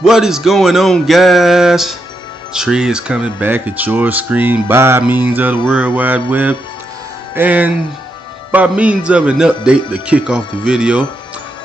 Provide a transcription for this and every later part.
What is going on, guys? Trey is coming back at your screen by means of the World Wide Web. And by means of an update to kick off the video,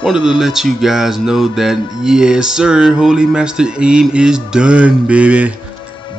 wanted to let you guys know that, yes, sir, Holy Master Aem is done, baby.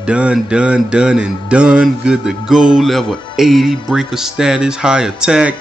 Done, done, done, and done. Good to go. Level 80, breaker status, high attack.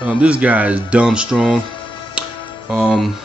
Um, this guy is dumb strong. Um,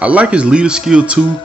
I like his leader skill too.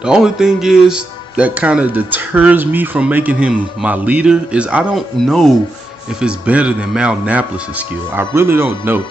The only thing is that kind of deters me from making him my leader is I don't know if it's better than Malnapolis' skill. I really don't know.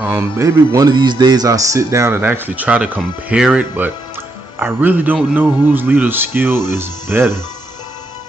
Um, maybe one of these days I'll sit down and actually try to compare it, but I really don't know whose leader skill is better.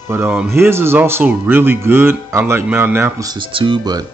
But um, his is also really good. I like Malnapolis' too, but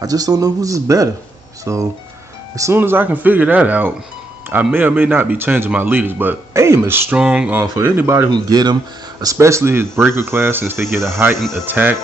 I just don't know whose is better. So as soon as I can figure that out, I may or may not be changing my leaders, but Aem is strong uh, for anybody who get him, especially his breaker class since they get a heightened attack.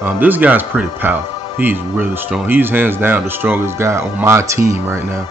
Um, this guy's pretty powerful. He's really strong. He's hands down the strongest guy on my team right now.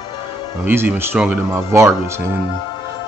Um, he's even stronger than my Vargas, and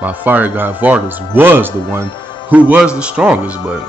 my fire guy Vargas was the one who was the strongest, but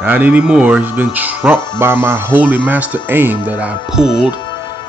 not anymore. He's been trumped by my holy master Aem that I pulled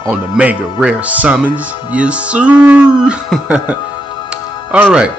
on the mega rare summons. Yes, sir. All right.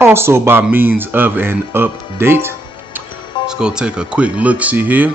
Also, by means of an update, let's go take a quick look see here.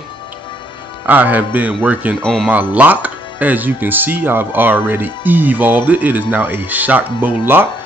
I have been working on my Loch. As you can see, I've already evolved it. It is now a shock bow Loch,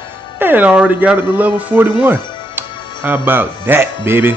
and I already got it to level 41. How about that, baby?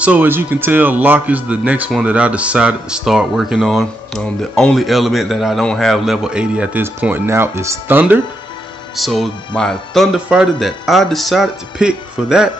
So as you can tell, Loch is the next one that I decided to start working on. Um, the only element that I don't have level 80 at this point now is Thunder. So my Thunder fighter that I decided to pick for that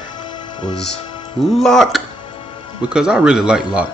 was Loch. Because I really like Loch.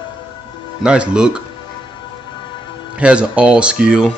Nice look. Has an all skill.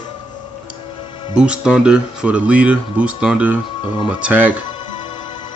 Boost Thunder for the leader. Boost Thunder um, attack.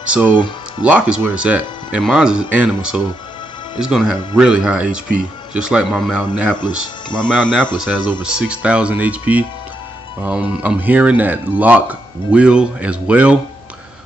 So Loch is where it's at. And mine is animal, so it's gonna have really high HP, just like my Malnapolis. My Malnapolis has over 6,000 HP. Um, I'm hearing that Loch will as well.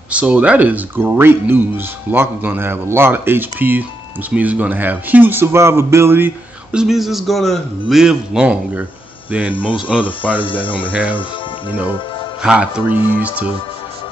So that is great news. Loch is gonna have a lot of HP, which means it's gonna have huge survivability, which means it's gonna live longer than most other fighters that only have, you know, high threes to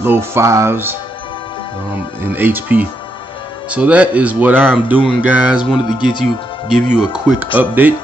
low fives um, in HP. So that is what I'm doing guys. Wanted to get you give you a quick update.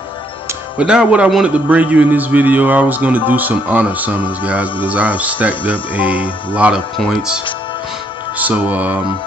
But now what I wanted to bring you in this video, I was going to do some honor summons guys because I've stacked up a lot of points. So um,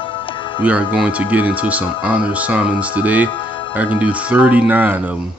we are going to get into some honor summons today. I can do 39 of them.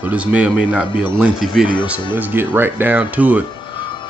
So this may or may not be a lengthy video. So let's get right down to it.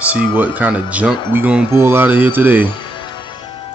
See what kind of junk we gonna pull out of here today.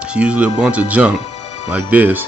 It's usually a bunch of junk like this.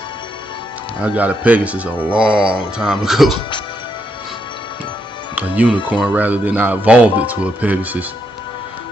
I got a Pegasus a long time ago. a unicorn rather than I evolved it to a Pegasus.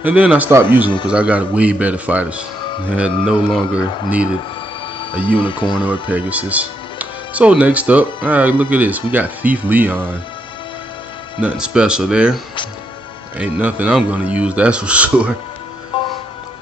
And then I stopped using them because I got way better fighters. Had no longer needed a unicorn or a Pegasus. So next up, alright, look at this. We got Thief Leon. Nothing special there. Ain't nothing I'm gonna use, that's for sure.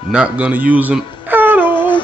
Not gonna use him at all.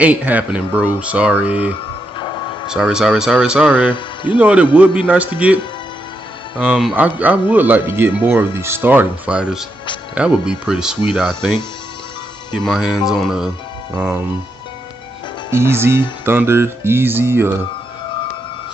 Ain't happening, bro. Sorry. Sorry, sorry, sorry, sorry. You know what it would be nice to get? Um, I, I would like to get more of these starting fighters. That would be pretty sweet, I think. Get my hands on a um, Eze thunder, easy, uh,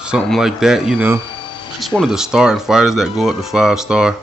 something like that. You know, just one of the starting fighters that go up to five star.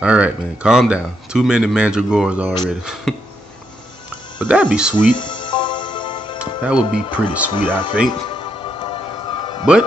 All right, man, calm down. Too many mandragores already. but that'd be sweet. That would be pretty sweet, I think. But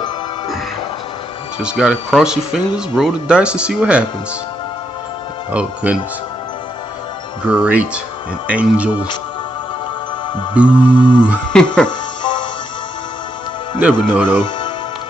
just gotta cross your fingers, roll the dice, and see what happens. Oh goodness. Great. An angel. Boo. Never know though.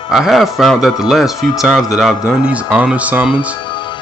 I have found that the last few times that I've done these honor summons,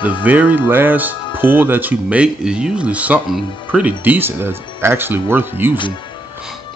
the very last pull that you make is usually something pretty decent that's actually worth using.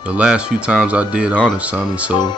The last few times I did honor summons, so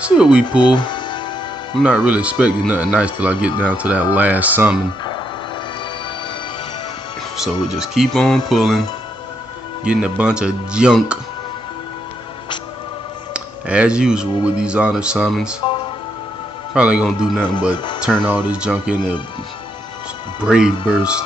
See what we pull. I'm not really expecting nothing nice till I get down to that last summon. So we just keep on pulling. Getting a bunch of junk. as usual with these honor summons. Probably gonna do nothing but turn all this junk into Brave Burst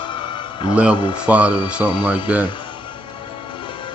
level fodder or something like that.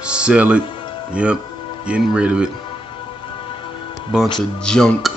Sell it. Yep, getting rid of it. Bunch of junk.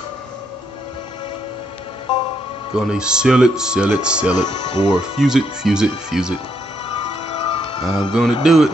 Gonna sell it, sell it, sell it, or fuse it, fuse it, fuse it. I'm gonna do it.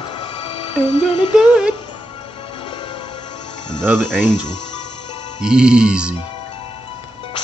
I'm gonna do it. Another angel. Easy.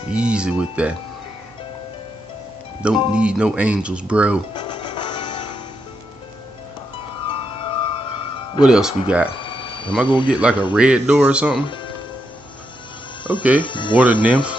Easy with that. Don't need no angels, bro. What else we got? Am I gonna get like a red door or something? Okay, water nymph.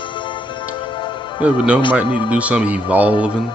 Never know, might need to do some evolving.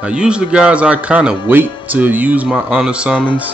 Now usually guys I kinda wait to use my honor summons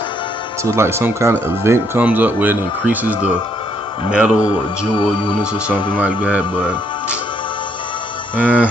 till like some kind of event comes up where it increases the metal or jewel units or something like that, but uh,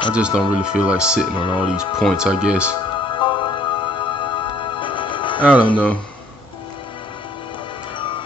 I just don't really feel like sitting on all these points, I guess. I don't know.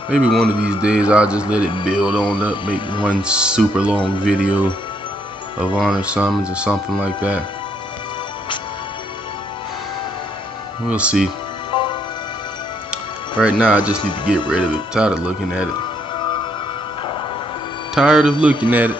Maybe one of these days I'll just let it build on up, make one super long video of honor summons or something like that. We'll see. Right now I just need to get rid of it. Tired of looking at it. Tired of looking at it.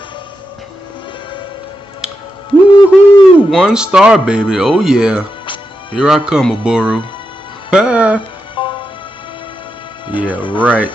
Woohoo! One star, baby. Oh yeah. Here I come, Oboro. yeah, right.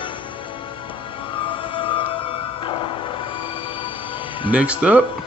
Next up,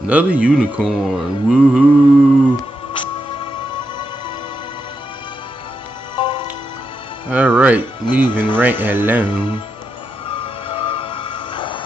another unicorn. Woohoo! Alright, moving right along.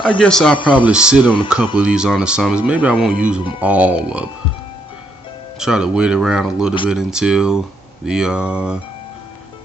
I guess I'll probably sit on a couple of these on the summons. Maybe I won't use them all up. Try to wait around a little bit until the uh,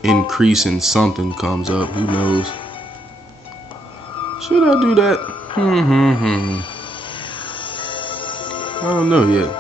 increase in something comes up. Who knows? Should I do that? Hmm, hmm, hmm. I don't know yet.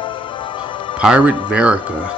Pirate Verica.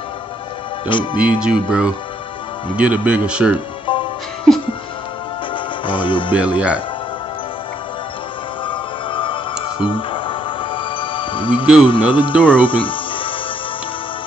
Don't need you, bro. And get a bigger shirt. oh, your belly out. Here we go. Another door open.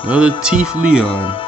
Another Thief Leon.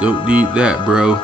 Don't need that, bro.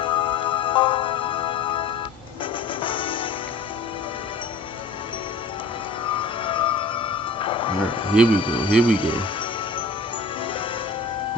Alright, here we go. Here we go.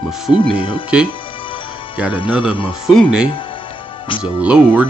Mafune, okay. Got another Mafune. He's a lord.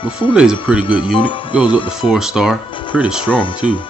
Mafune is a pretty good unit. Goes up to four star. Pretty strong too.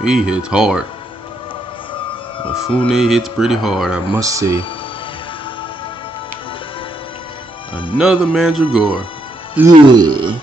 He hits hard. Mafune hits pretty hard, I must say. Another Mandragora. Ugh.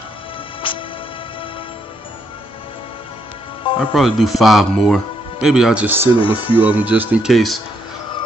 I'll probably do five more. Maybe I'll just sit on a few of them just in case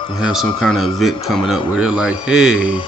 they have some kind of event coming up where they're like, hey,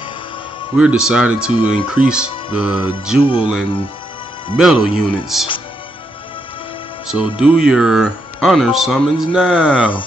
we're deciding to increase the jewel and metal units. So do your honor summons now.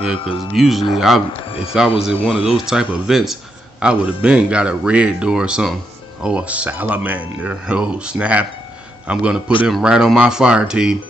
Yeah, because usually I, if I was in one of those type of events, I would have been got a red door or something. Oh, a salamander. Oh, snap. I'm going to put him right on my fire team.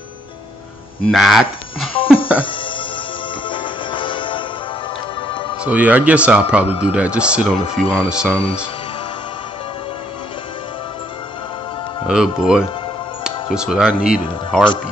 Not. so yeah, I guess I'll probably do that. Just sit on a few honor summons. Oh boy. Just what I needed. Harpy.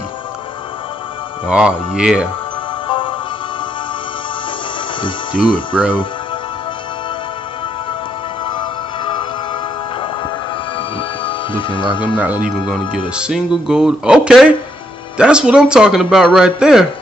Oh yeah. Do it, bro. Looking like I'm not even going to get a single gold. Okay. That's what I'm talking about right there.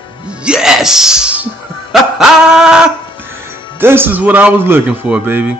Yes! this is what I was looking for, baby.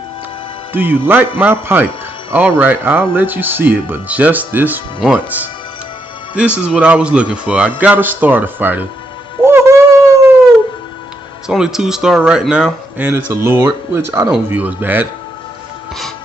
Do you like my pike? Alright, I'll let you see it, but just this once. This is what I was looking for. I got to start a fighter. Only two star right now, and it's a lord, which I don't view as bad.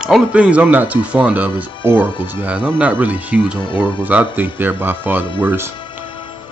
Only things I'm not too fond of is oracles, guys. I'm not really huge on oracles. I think they're by far the worst.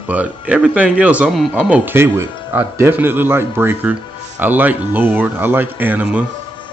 But everything else, I'm I'm okay with. I definitely like Breaker. I like Lord. I like Anima.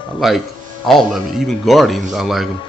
I like all of it. Even Guardians, I like them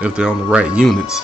if they're on the right units.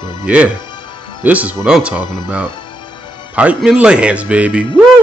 But yeah, this is what I'm talking about. Pikeman Lance, baby. Woo!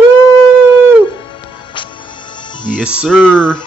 Yes, sir.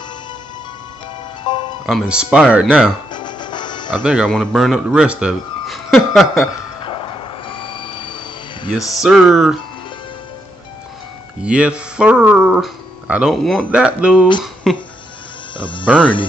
I'm inspired now. I think I want to burn up the rest of it. yes, sir. Yes, sir. I don't want that though. A Burny.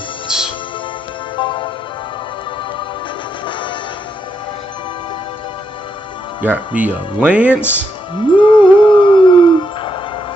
Got me a lance. Woo!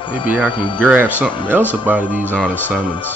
Maybe I can grab something else about these honor summons.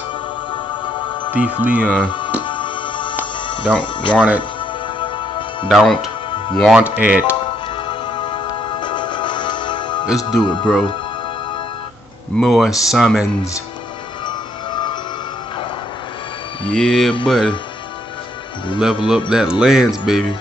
Thief Leon. Don't want it. Don't want it. Let's do it, bro. More summons. Yeah, buddy. Level up that lance, baby.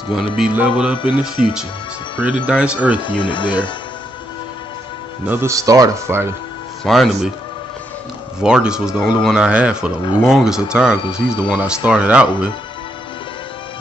It's going to be leveled up in the future. It's a pretty nice Earth unit there. Another starter fighter. Finally. Vargas was the only one I had for the longest of time because he's the one I started out with.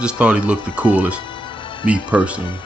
Just thought he looked the coolest. Me personally.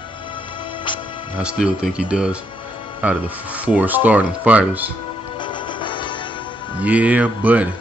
I still think he does. Out of the four starting fighters. Yeah, buddy.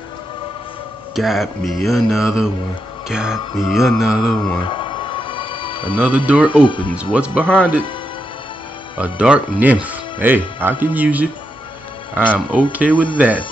Got me another one. Got me another one. Another door opens. What's behind it? A dark nymph. Hey, I can use you. I'm okay with that.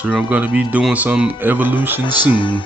Sure, I'm gonna be doing some evolution soon.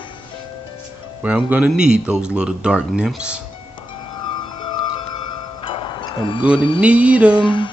Where I'm gonna need those little dark nymphs. I'm gonna need them.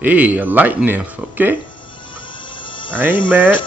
Hey, a light nymph. Okay. I ain't mad.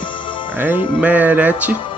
I ain't mad at you.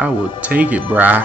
I will take it, brah.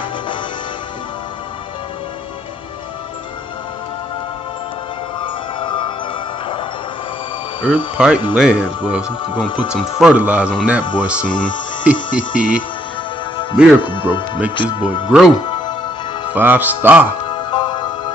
Earth Pipe Lands. Well, we're gonna put some fertilizer on that boy soon. Miracle Grow. Make this boy grow. Five star.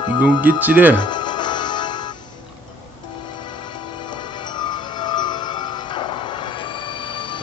You gonna get you there.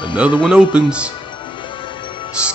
Another one opens.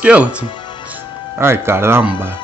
Skeleton. Ay caramba.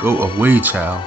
Go away, child.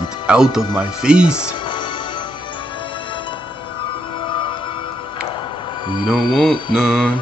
Get out of my face. We don't want none.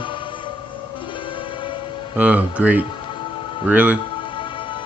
Oh, great. Really?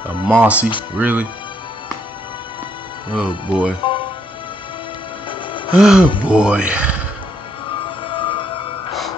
A mossy? Really? Oh, boy. Oh, boy.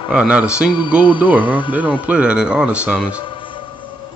Oh, not a single gold door, huh? They don't play that in honor summons.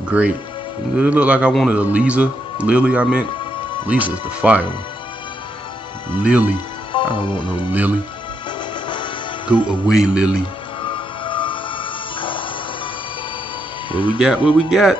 Great. It looked like I wanted a Lisa. Lily, I meant. Lisa's the fire one. Lily. I don't want no Lily. Go away, Lily. What we got? What we got?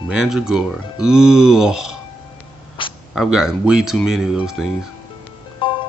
Mandragora. Ugh. I've gotten way too many of those things.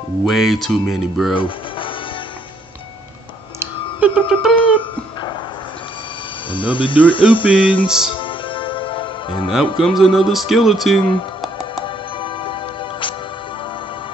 Way too many, bro. Another door opens. And out comes another skeleton.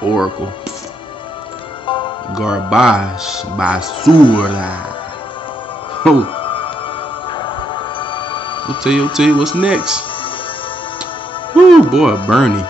Oracle. Garbage. Basura. Oh. I'll tell you, I'll tell you what's next. Woo, boy, Burny.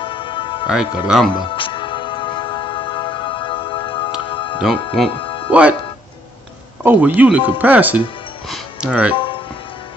Ay caramba. Don't want what? Over unit capacity. Alright.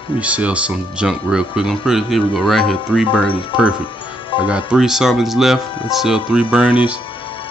Let me sell some junk real quick. I'm pretty here we go right here. Three Bernies. Perfect. I got three summons left. Let's sell three Bernies.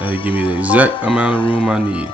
That'll give me the exact amount of room I need.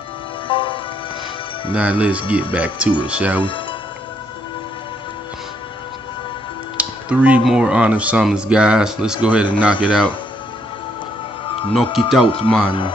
Now let's get back to it, shall we? Three more honor summons, guys. Let's go ahead and knock it out. Knock it out, man.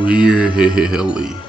Really?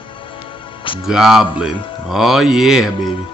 Goblin. Oh, yeah, baby.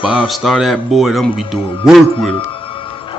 Five star that boy, and I'm gonna be doing work with him.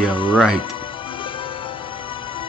yeah, right.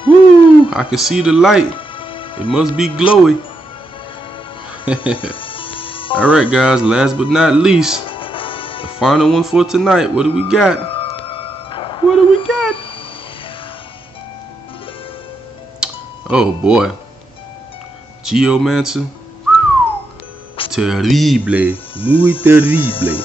Woo! I can see the light. It must be glowy. Alright, guys, last but not least, the final one for tonight. What do we got? What do we got? Oh boy. Geomancer. Terrible. Muy terrible.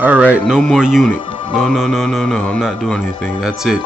Alright, no more unit. No, no, no, no, no. I'm not doing anything. That's it.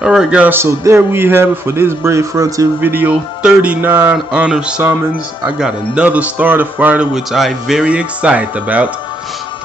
Alright guys, so there we have it for this Brave Frontier video. 39 honor summons. I got another starter fighter which I very excited about.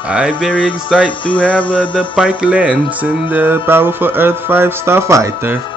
I very excited to have uh, the Pike Lance and the powerful Earth 5 Starfighter.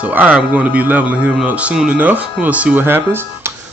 So I'm going to be leveling him up soon enough. We'll see what happens.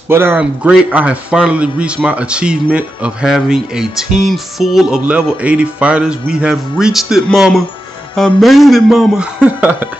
But I'm great. I have finally reached my achievement of having a team full of level 80 fighters. We have reached it, mama. I made it, mama.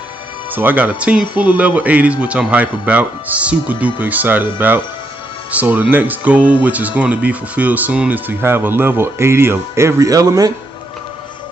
So I got a team full of level 80s, which I'm hype about, super duper excited about. So the next goal, which is going to be fulfilled soon, is to have a level 80 of every element.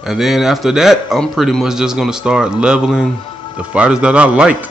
And then after that, I'm pretty much just going to start leveling the fighters that I like.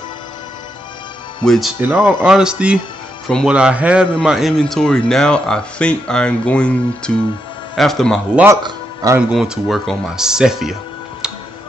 Which, in all honesty, from what I have in my inventory now, I think I'm going to, after my Loch, I'm going to work on my Cephia.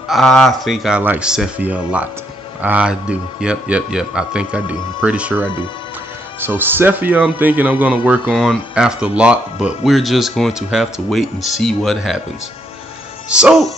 I think I like Cephia a lot. I do. Yep, yep, yep. I think I do. I'm pretty sure I do. So Cephia, I'm thinking I'm going to work on after Loch, but we're just going to have to wait and see what happens. So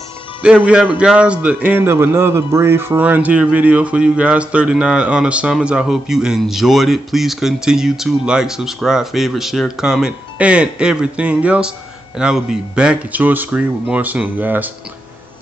there we have it guys. The end of another brave frontier video for you guys. 39 honor summons. I hope you enjoyed it. Please continue to like subscribe favorite share comment and everything else. And i will be back at your screen with more soon guys.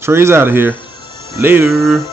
Trey's out of here. Later